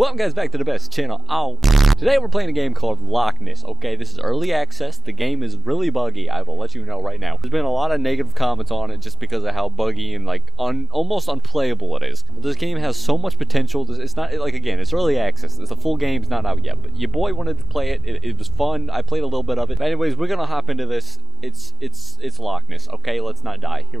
Welcome guys back to the best channel Oh, Today we're playing a game called Loch Ness, okay? This is early access. The game is really buggy, I will let you know right now. There's been a lot of negative comments on it just because of how buggy and like un almost unplayable it is. This game has so much potential. It's not, like again, it's early access. It's the full game's not out yet, but your boy wanted to play it. It, it was fun. I played a little bit of it. But anyways, we're gonna hop into this. It's, it's, it's Loch Ness, okay? Let's not die. Here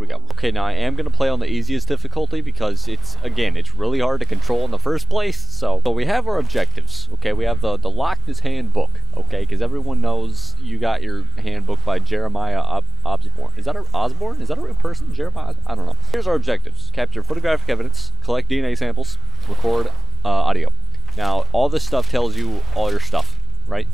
we go. Okay, now I am gonna play on the easiest difficulty because it's, again, it's really hard to control in the first place. So, we have our objectives, okay? We have the, the Loch Ness handbook, okay? Because everyone knows you got your handbook by Jeremiah Ob Osborne. Is that a Osborne? Is that a real person? Jeremiah? I don't know. Here's our objectives. Capture photographic evidence, collect DNA samples, record uh, audio. Now, all this stuff tells you all your stuff, right?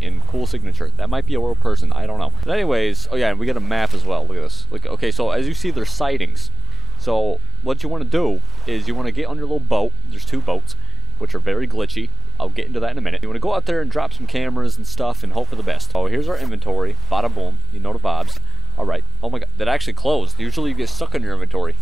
In cool signature. That might be a real person. I don't know. But anyways, oh yeah, and we get a map as well. Look at this. Look, okay, so as you see, there's sightings. So what you want to do is you want to get on your little boat. There's two boats, which are very glitchy. I'll get into that in a minute. You want to go out there and drop some cameras and stuff and hope for the best. Oh, here's our inventory. Bada boom. You know the vibes. All right. Oh my god, that actually closed. Usually you get stuck in your inventory.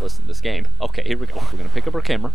Listen, to this game. Okay, here we go. We're gonna pick up our camera.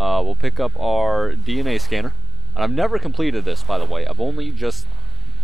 Uh, we'll pick up our DNA scanner. And I've never completed this, by the way. I've only just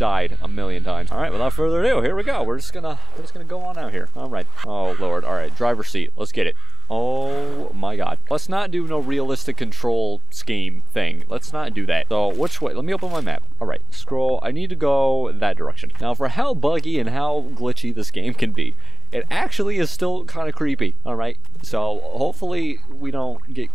died a million times. All right, without further ado, here we go. We're just gonna we're just gonna go on out here. All right. Oh lord. All right, driver seat. Let's get it. Oh my god. Let's not do no realistic control scheme thing. Let's not do that. So which way? Let me open my map. Alright, scroll. I need to go that direction. Now for how buggy and how glitchy this game can be, it actually is still kind of creepy. Alright, so hopefully we don't get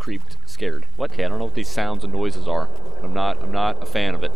creeped, scared. What? Okay, I don't know what these sounds and noises are. I'm not, I'm not a fan of it.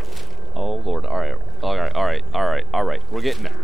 Oh lord, alright, alright, alright, alright, alright. We're getting there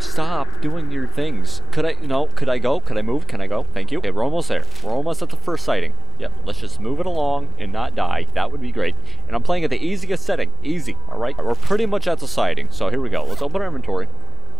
stop doing your things. Could I, no, could I go? Could I move? Can I go? Thank you. Okay, we're almost there. We're almost at the first sighting. Yep, let's just move it along and not die. That would be great. And I'm playing at the easiest setting. Easy, all right? We're pretty much at the sighting. So here we go. Let's open our inventory.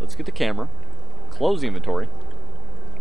Let's get the camera. Close the inventory.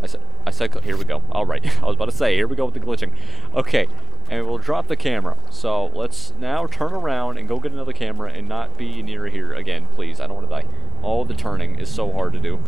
I said, I said, here we go. All right. I was about to say, here we go with the glitching. Okay, and we'll drop the camera. So let's now turn around and go get another camera and not be near here again, please. I don't want to die. All the turning is so hard to do.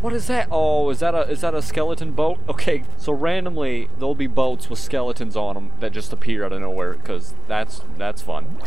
What is that? Oh, is that a is that a skeleton boat? Okay, so randomly there'll be boats with skeletons on them that just appear out of nowhere because that's that's fun.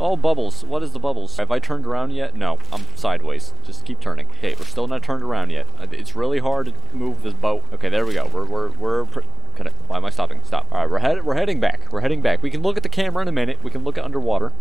Oh, bubbles. What is the bubbles? Have I turned around yet? No, I'm sideways. Just keep turning. Okay, we're still not turned around yet. Uh, it's really hard to move this boat. Okay, there we go. We're we're we're I, why am I stopping? Stop. All right, we're headed. We're heading back. We're heading back. We can look at the camera in a minute. We can look at underwater,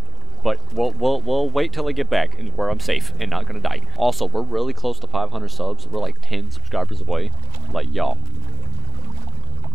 but we'll we'll we'll wait till I get back and where I'm safe and not gonna die. Also, we're really close to 500 subs. We're like 10 subscribers away. Like y'all.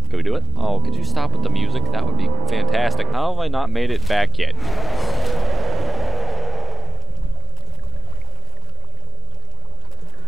Can we do it? Oh, could you stop with the music? That would be fantastic. How have I not made it back yet?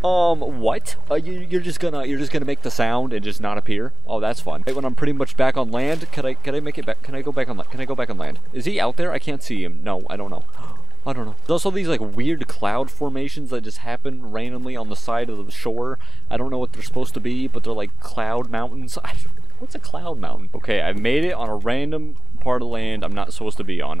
Um, what? Uh, you, you're just gonna you're just gonna make the sound and just not appear? Oh, that's fun. Right when I'm pretty much back on land, can I can I make it back? Can I go back on land? Can I go back on land? Is he out there? I can't see him. No, I don't know. I don't know. There's also these like weird cloud formations that just happen randomly on the side of the shore. I don't know what they're supposed to be, but they're like cloud mountains. What's a cloud mountain? Okay, I made it on a random part of land I'm not supposed to be on.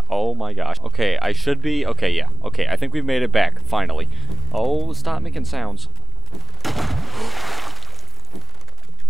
Oh my gosh. Okay, I should be... Okay, yeah. Okay, I think we've made it back, finally. Oh, stop making sounds.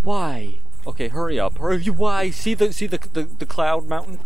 Why? Okay, hurry up. Hurry, why? See the see the, the, the cloud mountain?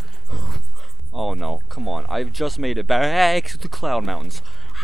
Oh no, come on. I've just made it back to the cloud mountains.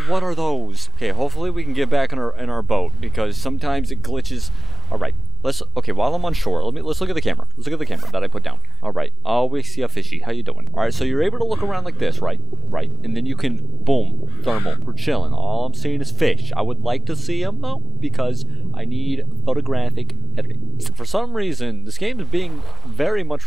What are those? Okay, hopefully we can get back in our in our boat because sometimes it glitches. All right, Let's okay. While I'm on shore, let me let's look at the camera. Let's look at the camera that I put down. All right. Oh, we see a fishy. How you doing? All right. So you're able to look around like this, right? Right. And then you can boom thermal. We're chilling. All I'm seeing is fish. I would like to see them though because I need photographic editing. For some reason, this game is being very much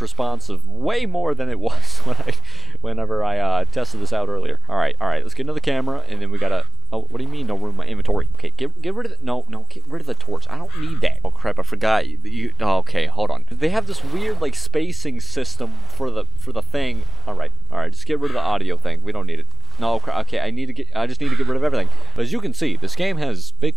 responsive, way more than it was when I, whenever I uh, tested this out earlier. All right. All right. Let's get another camera, and then we gotta Oh, what do you mean no room in my inventory? Okay, get get rid of the, no no get rid of the torch. I don't need that. Oh crap! I forgot. You, oh, okay, hold on. They have this weird like spacing system for the for the thing. All right, all right. Just get rid of the audio thing. We don't need it. No, okay. I need to get. I just need to get rid of everything. But as you can see, this game has big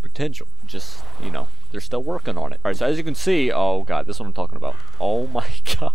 potential. Just you know, they're still working on it. All right. So as you can see, oh god, this is what I'm talking about. Oh my god.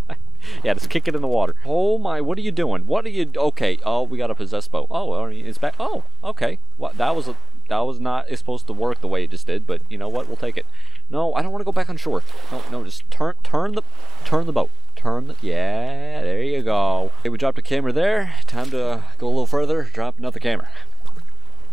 yeah, just kick it in the water. Oh my, what are you doing? What are you? Okay. Oh, we got a possessed boat. Oh, it's back. Oh, okay. What? That was a. That was not supposed to work the way it just did, but you know what? We'll take it. No, I don't want to go back on shore. No, no, just turn, turn the, turn the boat turn the, yeah, there you go. Okay, we dropped a camera there. Time to go a little further, drop another camera.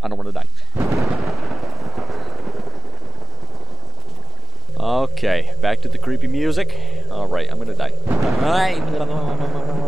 I don't want to die. Okay, back to the creepy music. Alright, I'm gonna die.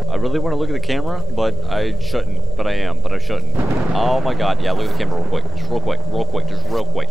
I really want to look at the camera, but I shouldn't. But I am, but I shouldn't. Oh my god, yeah, look at the camera real quick. Just real quick, real quick, just real quick.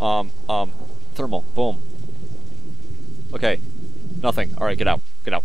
Um, um, thermal, boom. Okay, nothing. Alright, get out, get out.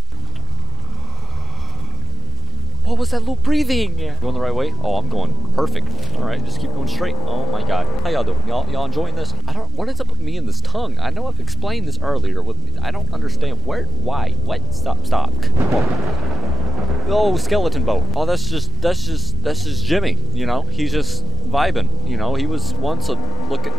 What was that little breathing? Going the right way? Oh, I'm going perfect. All right, just keep going straight. Oh my God. How y'all doing? Y'all, y'all enjoying this? I don't, what is up with me and this tongue? I know I've explained this earlier with, I don't understand where, why, what? Stop, stop. Whoa. Oh, skeleton boat. Oh, that's just, that's just, that's just Jimmy, you know? He's just vibing, you know? He was once a, look at,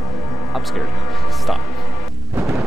I'm scared. Stop.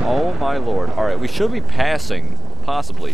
Oh my lord. All right, we should be passing, possibly,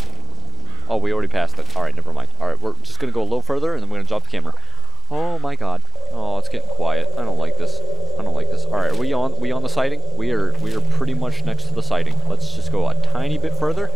Oh, we already passed it. Alright, never mind. Alright, we're just gonna go a little further and then we're gonna drop the camera. Oh my god. Oh, it's getting quiet. I don't like this. I don't like this. Alright, we on we on the sighting? We are we are pretty much next to the sighting. Let's just go a tiny bit further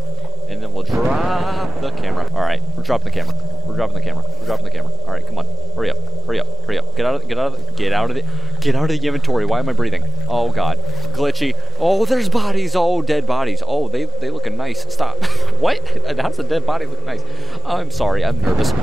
and then we'll drop the camera. Alright, we're dropping the camera. We're dropping the camera. We're dropping the camera. Alright, come on. Hurry up. Hurry up. Hurry up. Get out of get out of the, get out of the get out of the inventory. Why am I breathing? Oh god. Glitchy. Oh, there's bodies. Oh, dead bodies. Oh, they they looking nice. Stop. what? How's a dead body look nice? I'm sorry. I'm nervous.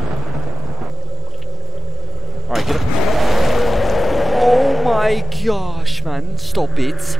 My gosh, man. Stop it.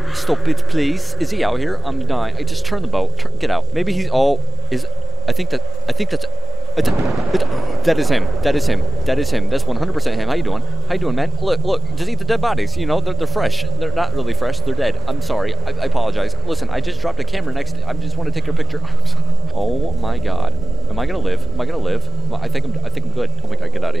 Stop it, please. Is he out here? I'm dying. I just turned the boat. Turn, get out. Maybe he's... Oh, is... I think that... I think that's... That is him. That is him. That is him. That's 100% him. How you doing? How you doing, man? Look, look. Just eat the dead bodies. You know, they're, they're fresh. They're not really fresh. They're dead. I'm sorry. I, I apologize. Listen, I just dropped a camera next. To, I just want to take your picture. oh my god. Am I gonna live? Am I gonna live? I think I'm. I think I'm good. Oh my god, get out of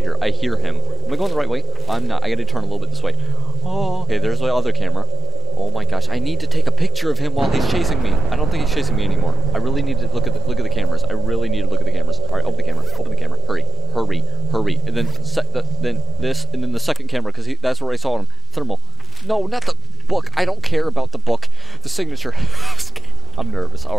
here! I hear him. Am I going the right way? I'm not. I gotta turn a little bit this way. Oh. Okay, there's the other camera. Oh my gosh, I need to take a picture of him while he's chasing me. I don't think he's chasing me anymore. I really need to look at the, look at the cameras. I really need to look at the cameras. All right, open the camera. Open the camera. Hurry, hurry, hurry. And then the, then this, and then the second camera because that's where I saw him. Thermal. No, not the book. I don't care about the book. The signature. I'm nervous. All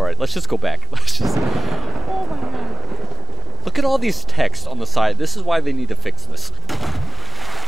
right, let's just go back. Let's just. Oh my god. Look at all these text on the side. This is why they need to fix this.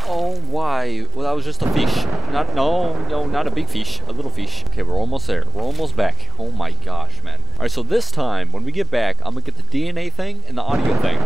Oh, why? Well, that was just a fish. Not, no, no, not a big fish. A little fish. Okay, we're almost there. We're almost back. Oh my gosh, man. All right, so this time, when we get back, I'm gonna get the DNA thing and the audio thing.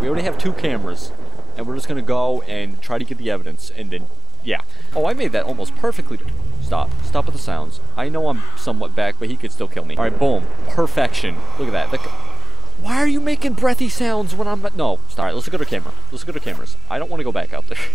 We already have two cameras, and we're just gonna go and try to get the evidence, and then, yeah. Oh, I made that almost perfectly. Stop. Stop with the sounds. I know I'm somewhat back, but he could still kill me. All right, boom. Perfection. Look at that. The why are you making breathy sounds when I'm... No, alright, let's go to camera. Let's go to cameras. I don't want to go back out there.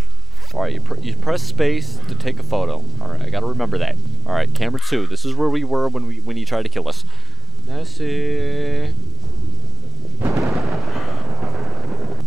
Alright, you, pr you press space to take a photo. Alright, I gotta remember that. Alright, camera 2. This is where we were when we when you tried to kill us. Nessie.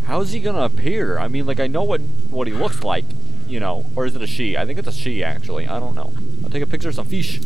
How's he gonna appear? I mean, like, I know what, what he looks like, you know. Or is it a she? I think it's a she, actually. I don't know. I'll take a picture of some fish.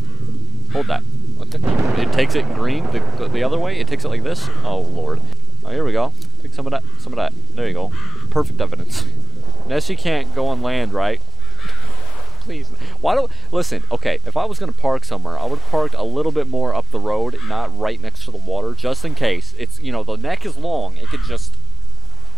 Hold that. It takes it green the, the, the, other way. It takes it like this. Oh lord. Oh, here we go. Take some of that. Some of that. There you go. Perfect evidence. Nessie can't go on land, right? Please. Why don't listen? Okay, if I was gonna park somewhere, I would have parked a little bit more up the road, not right next to the water, just in case. It's you know the neck is long. It could just.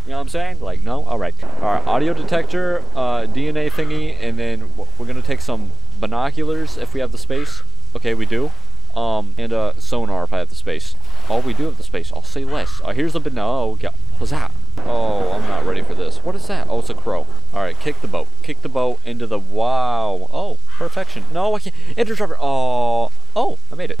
You know what I'm saying? Like, no? Alright. Alright, audio detector, uh, DNA thingy, and then we're gonna take some binoculars if we have the space. Okay, we do. Um, and a sonar if I have the space. Oh, we do have the space. I'll say less. Uh, here's the bin. Oh, yeah. What's that? Oh, I'm not ready for this. What is that? Oh, it's a crow. All right, kick the boat. Kick the boat into the. Wow. Oh, perfection. No, I can't. Enter driver. Oh. Oh, I made it.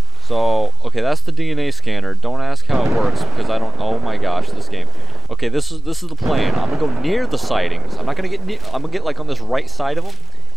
So, okay, that's the DNA scanner. Don't ask how it works because I don't. Oh my gosh, this game. Okay, this is this is the plan. I'm gonna go near the sightings. I'm not gonna get near. I'm gonna get like on this right side of them,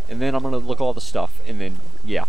and then I'm gonna look all the stuff, and then yeah.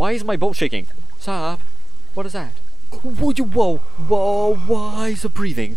Why is my boat shaking? Stop. What is that? Whoa, whoa, whoa, why is it breathing?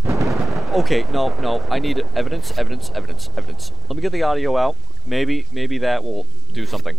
Okay, no, no, I need evidence, evidence, evidence, evidence. Let me get the audio out. Maybe, maybe that will do something.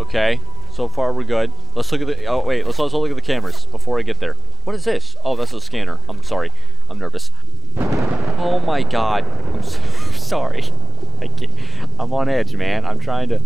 Okay, so far we're good. Let's look at the, oh wait, let's also look at the cameras before I get there. What is this? Oh, that's a scanner. I'm sorry. I'm nervous. Oh my god. I'm so sorry. I can't. I'm on edge, man. I'm trying to.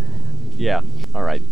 Yeah. All right.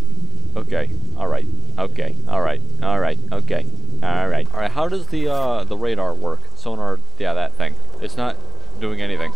Okay. All right. Okay. All right. All right. Okay. All right. All right. How does the uh the radar work? Sonar. Yeah, that thing. It's not doing anything.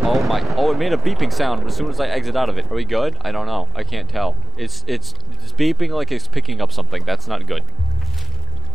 Oh my. Oh, it made a beeping sound as soon as I exit out of it. Are we good? I don't know. I can't tell. It's it's it's beeping like it's picking up something. That's not good.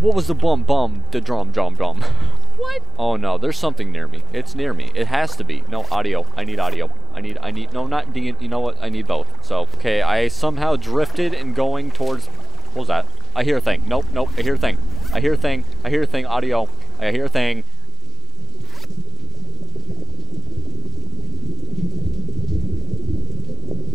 What was the bum bum? The drum drum drum. what? Oh no, there's something near me. It's near me. It has to be. No audio. I need audio. I need I need no not D you know what? I need both. So okay, I somehow drifted and going towards what was that? I hear a thing. Nope, nope, I hear a thing. I hear a thing. I hear a thing, audio. I hear a thing.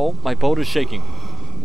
Oh, my boat is shaking.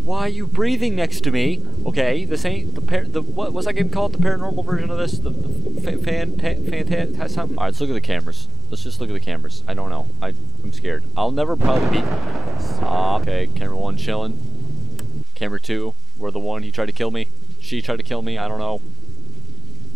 Why are you breathing next to me? Okay, this ain't the par the what was that game called? The paranormal version of this? The, the fan fan fan something. All right, let's look at the cameras. Let's just look at the cameras. I don't know. I I'm scared. I'll never probably be. Ah, okay. Camera one chilling. Camera two, where the one he tried to kill me. She tried to kill me. I don't know.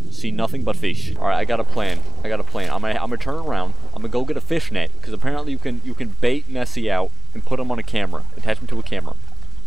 See nothing but fish. All right, I got a plan. I got a plan. I'm gonna I'm gonna turn around. I'm gonna go get a fish net because apparently you can you can bait Nessie out and put him on a camera, attach him to a camera,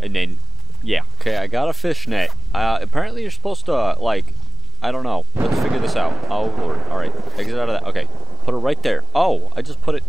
and then yeah. Okay, I got a fish net. Uh, apparently you're supposed to like I don't know. Let's figure this out. Oh lord. All right, exit out of that. Okay, put it right there. Oh, I just put it.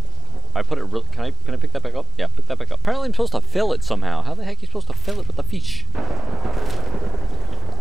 I put it. Really, can I can I pick that back up? Yeah, pick that back up. Apparently I'm supposed to fill it somehow. How the heck are you supposed to fill it with the fish?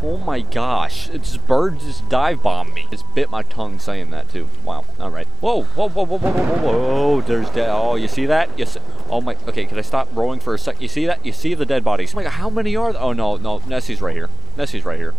Oh my gosh, this bird just dive bombed me. It's bit my tongue saying that too. Wow, all right. Whoa, whoa, whoa, whoa, whoa, whoa, whoa, there's dead. Oh, you see that? See oh my, okay, can I stop rowing for a sec? You see that? You see the dead bodies. Oh my god, how many are there? Oh no, no, Nessie's right here. Nessie's right here.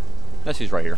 Nessie's right here.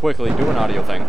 Quickly, do an audio thing.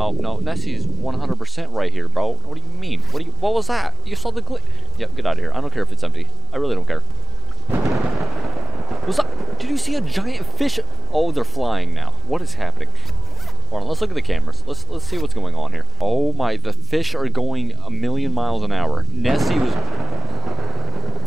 No, no, Nessie's 100% right here, bro. What do you mean? What do you? What was that? You saw the glitch? Yep, get out of here. I don't care if it's empty. I really don't care. Was that? Did you see a giant fish? Oh, they're flying now. What is happening? Hold on, let's look at the cameras. Let's let's see what's going on here. Oh my, the fish are going a million miles an hour. Nessie was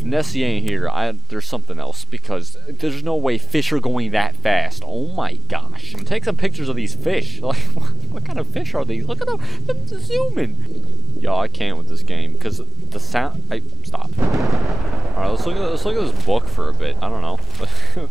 Nessie ain't here, I, there's something else because there's no way fish are going that fast. Oh my gosh. Take some pictures of these fish. Like, what, what kind of fish are these? Look at them. zooming. Yo, I can't with this game because the sound. I stop. All right, let's look at let's look at this book for a bit. I don't know.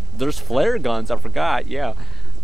there's flare guns. I forgot. Yeah,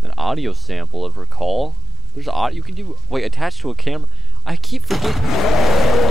an audio sample of recall. There's audio you can do. Wait, attached to a camera. I keep forgetting.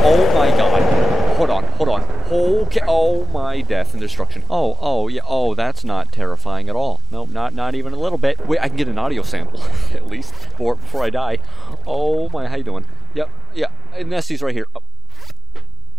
Oh my god. Hold on, hold on. Okay. Oh my death and destruction. Oh, oh, yeah. Oh, that's not terrifying at all. Nope, not not even a little bit. Wait, I can get an audio sample at least before before I die. Oh my, how you doing? Yep, yeah. And Nessie's right here. Oh.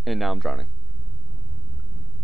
And now I'm drowning.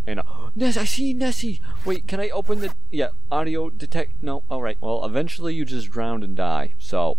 And uh, Ness, I see Nessie. Wait, can I open the yeah audio detect? No. All right. Well, eventually you just drown and die. So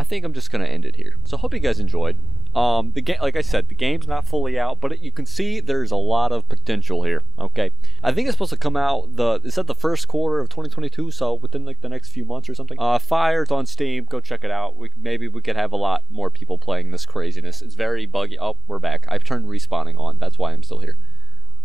I think I'm just gonna end it here. So hope you guys enjoyed. Um, the game, like I said, the game's not fully out, but it, you can see there's a lot of potential here. Okay, I think it's supposed to come out the it said the first quarter of 2022, so within like the next few months or something. Uh, Fire's on Steam. Go check it out. We maybe we could have a lot more people playing this craziness. It's very buggy. Oh, we're back. I've turned respawning on. That's why I'm still here.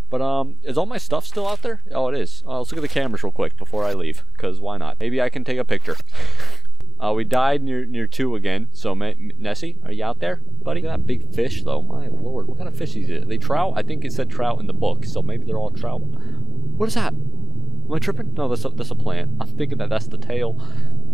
But um, is all my stuff still out there? Oh, it is. Uh, let's look at the cameras real quick before I leave, because why not? Maybe I can take a picture. Uh, we died near near two again. So Nessie, are you out there, buddy? Look at that big fish, though. My lord, what kind of fish is it? Are they trout? I think it said trout in the book, so maybe they're all trout. What is that? Am I tripping? No, that's a, that's a plant. I'm thinking that that's the tail.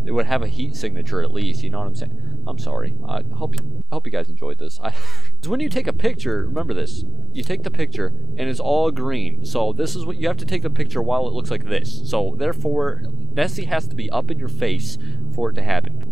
It would have a heat signature at least. You know what I'm saying? I'm sorry. I hope you, I hope you guys enjoyed this. I, when you take a picture, remember this. You take the picture and it's all green. So this is what you have to take the picture while it looks like this. So therefore, Nessie has to be up in your face for it to happen.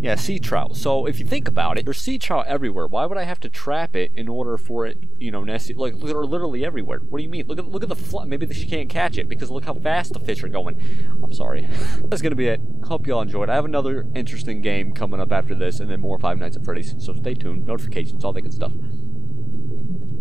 Yeah, sea trout. So if you think about it, there's sea trout everywhere. Why would I have to trap it in order for it, you know, Nessie? Like, they're literally everywhere. What do you mean? Look at look at the fly. Maybe she can't catch it because look how fast the fish are going. I'm sorry. That's gonna be it. Hope y'all enjoyed. I have another interesting game coming up after this, and then more Five Nights at Freddy's. So stay tuned. Notifications, all that good stuff.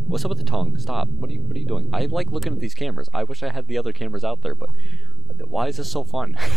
What's up with the tongue? Stop. What are you What are you doing? I like looking at these cameras. I wish I had the other cameras out there, but why is this so fun?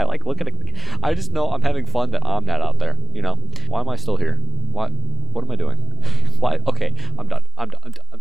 I like looking at. I just know I'm having fun that I'm not out there. You know. Why am I still here? What? What am I doing? Why? Okay, I'm done. I'm done. I'm done.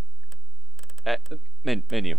Uh, men, menu.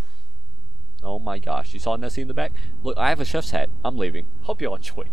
Oh my gosh, you saw Nessie in the back? Look, I have a chef's hat. I'm leaving. Hope you all enjoyed.